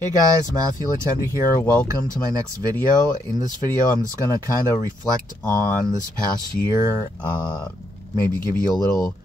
Hey guys, Matthew Letendre here. Welcome to my next video. In this video, I'm just going to kind of reflect on this past year, uh, maybe give you a little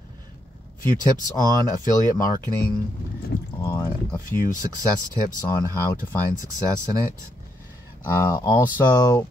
few tips on affiliate marketing, on a few success tips on how to find success in it. Uh, also,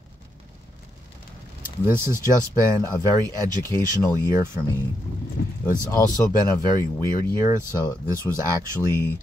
this has just been a very educational year for me. It's also been a very weird year, so this was actually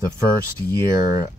the first year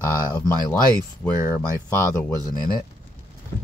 uh, of my life where my father wasn't in it.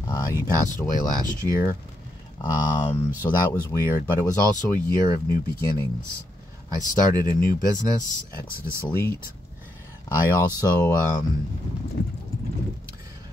Uh, he passed away last year. Um, so that was weird, but it was also a year of new beginnings. I started a new business, Exitus Elite. I also um,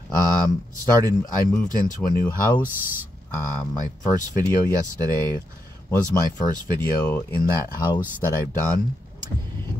um, started, I moved into a new house. Um, my first video yesterday was my first video in that house that I've done.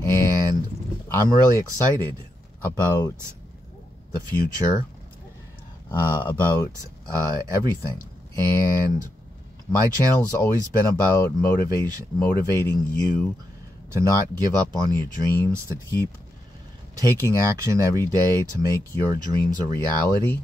And I'm really excited about the future, uh, about uh, everything. And my channel has always been about motivation, motivating you to not give up on your dreams, to keep taking action every day to make your dreams a reality.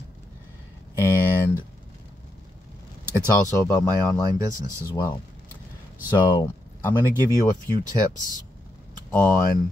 And it's also about my online business as well. So I'm going to give you a few tips on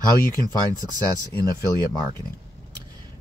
how you can find success in affiliate marketing.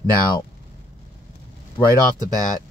Now, right off the bat,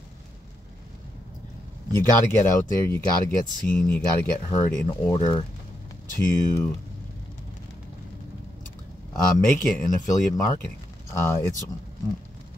you got to get out there, you got to get seen, you got to get heard in order to uh, make it in affiliate marketing. Uh, it's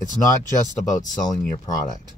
it's not just about selling your product;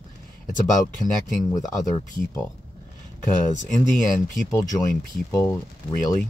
it's about connecting with other people. Because in the end, people join people. Really,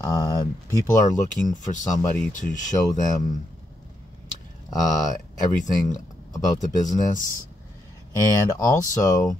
um, people are looking for somebody to show them uh, everything about the business. And also,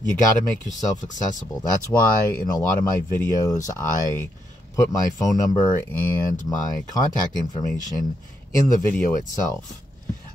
you got to make yourself accessible. That's why in a lot of my videos, I put my phone number and my contact information in the video itself.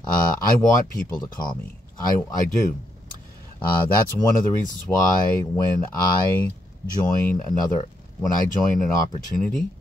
Uh, I want people to call me. I, I do. Uh, that's one of the reasons why when I join another, when I join an opportunity,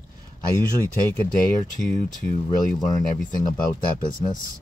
I usually take a day or two to really learn everything about that business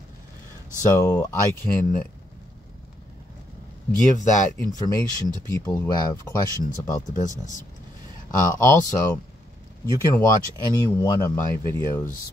so I can give that information to people who have questions about the business. Uh, also, you can watch any one of my videos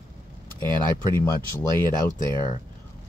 and I pretty much lay it out there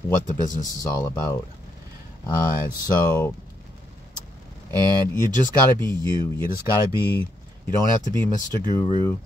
what the business is all about. Uh, so and you just got to be you. You just got to be, you don't have to be Mr. Guru.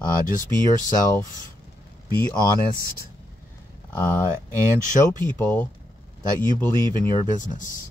Uh, just be yourself. Be honest. Uh, and show people that you believe in your business.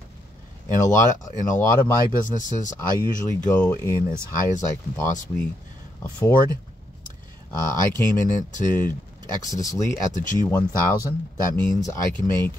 In a lot of, in a lot of my businesses, I usually go in as high as I can possibly afford. Uh, I came in into Exitus Elite at the G1000. That means I can make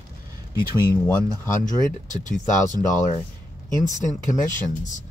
between 100 to $2,000 instant commissions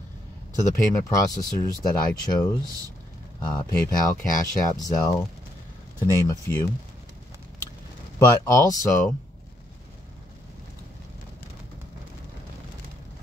to the payment processors that I chose uh, PayPal, Cash App, Zelle, to name a few. But also,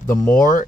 the more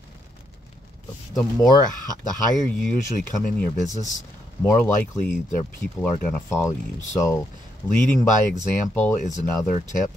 the more the higher you usually come in your business more likely their people are going to follow you so leading by example is another tip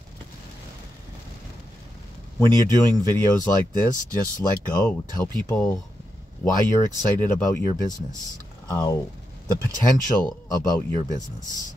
when you're doing videos like this, just let go. Tell people why you're excited about your business, uh, the potential about your business.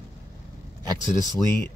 Exitus Elite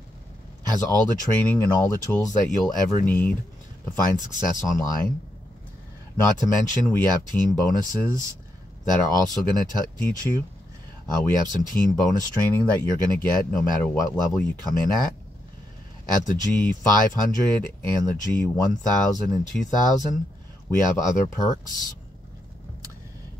has all the training and all the tools that you'll ever need to find success online. Not to mention, we have team bonuses that are also going to teach you. Uh, we have some team bonus training that you're going to get no matter what level you come in at at the G500 and the G1000 and 2000. We have other perks.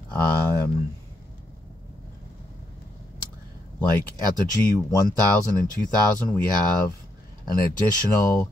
Um, like at the G1000 and 2000, we have an additional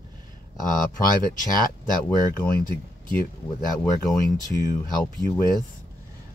uh, private chat that we're going to give that we're going to help you with.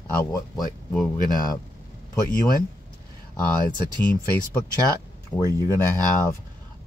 Uh, what what we're gonna put you in. Uh, it's a team Facebook chat where you're gonna have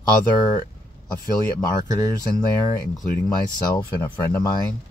other affiliate marketers in there, including myself and a friend of mine,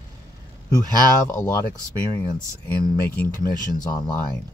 who have a lot of experience in making commissions online.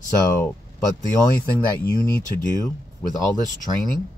So But the only thing that you need to do with all this training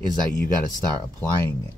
is that you got to start applying it.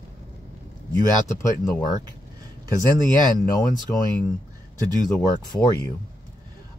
You have to put in the work because in the end, no one's going to do the work for you.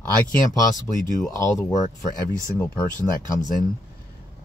I can't possibly do all the work for every single person that comes in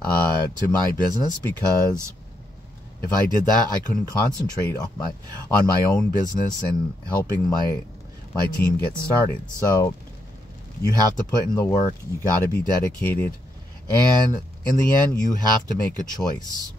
uh, to my business because if I did that, I couldn't concentrate on my on my own business and helping my my team get started. So you have to put in the work. You got to be dedicated, and in the end, you have to make a choice.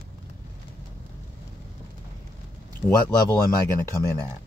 What level am I going to come in at?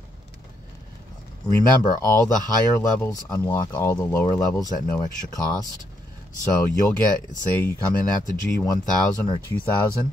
Remember, all the higher levels unlock all the lower levels at no extra cost. So you'll get, say you come in at the G1000 or 2000,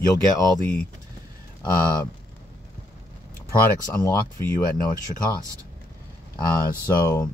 you'll get all the uh, products unlocked for you at no extra cost. Uh, so,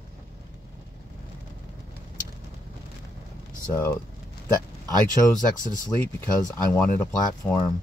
so that I chose Exitus Elite because I wanted a platform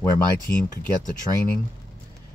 where my team could get the training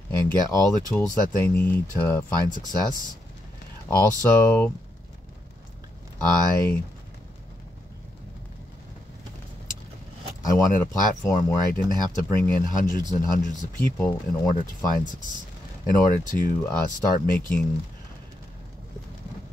and get all the tools that they need to find success. Also, I I wanted a platform where I didn't have to bring in hundreds and hundreds of people in order to find in order to uh, start making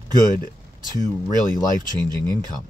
good to really life-changing income.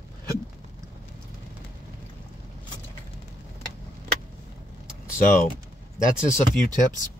So, that's just a few tips.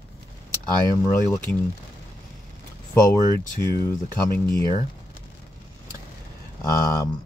I am really looking forward to the coming year. Um,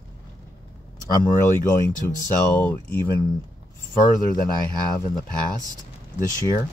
I'm really going to excel even further than I have in the past this year.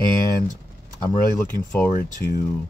And I'm really looking forward to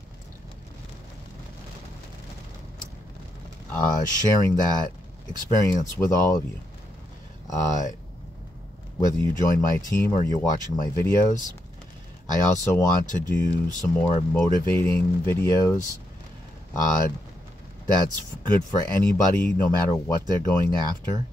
uh, sharing that experience with all of you. Uh, whether you join my team or you're watching my videos. I also want to do some more motivating videos. Uh, that's good for anybody, no matter what they're going after.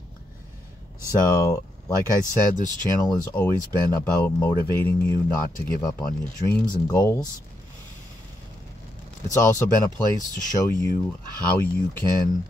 So, like I said, this channel has always been about motivating you not to give up on your dreams and goals. It's also been a place to show you how you can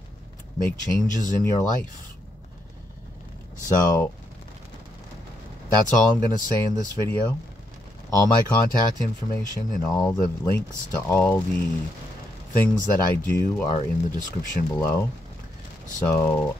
make changes in your life. So, that's all I'm going to say in this video. All my contact information and all the links to all the things that I do are in the description below. So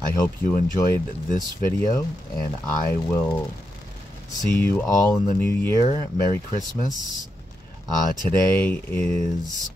I hope you enjoyed this video and I will see you all in the new year. Merry Christmas. Uh, today is,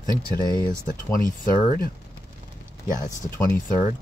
I think today is the 23rd. Yeah, it's the 23rd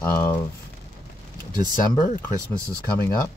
of December. Christmas is coming up.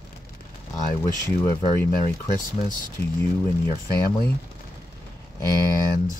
I wish you a very Merry Christmas to you and your family. And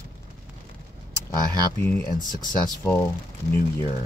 a happy and successful new year.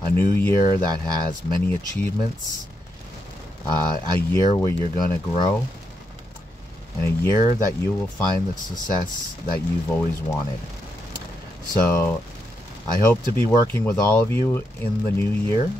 A new year that has many achievements. Uh, a year where you're going to grow. And a year that you will find the success that you've always wanted. So I hope to be working with all of you in the new year,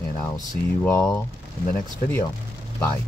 and I'll see you all in the next video. Bye.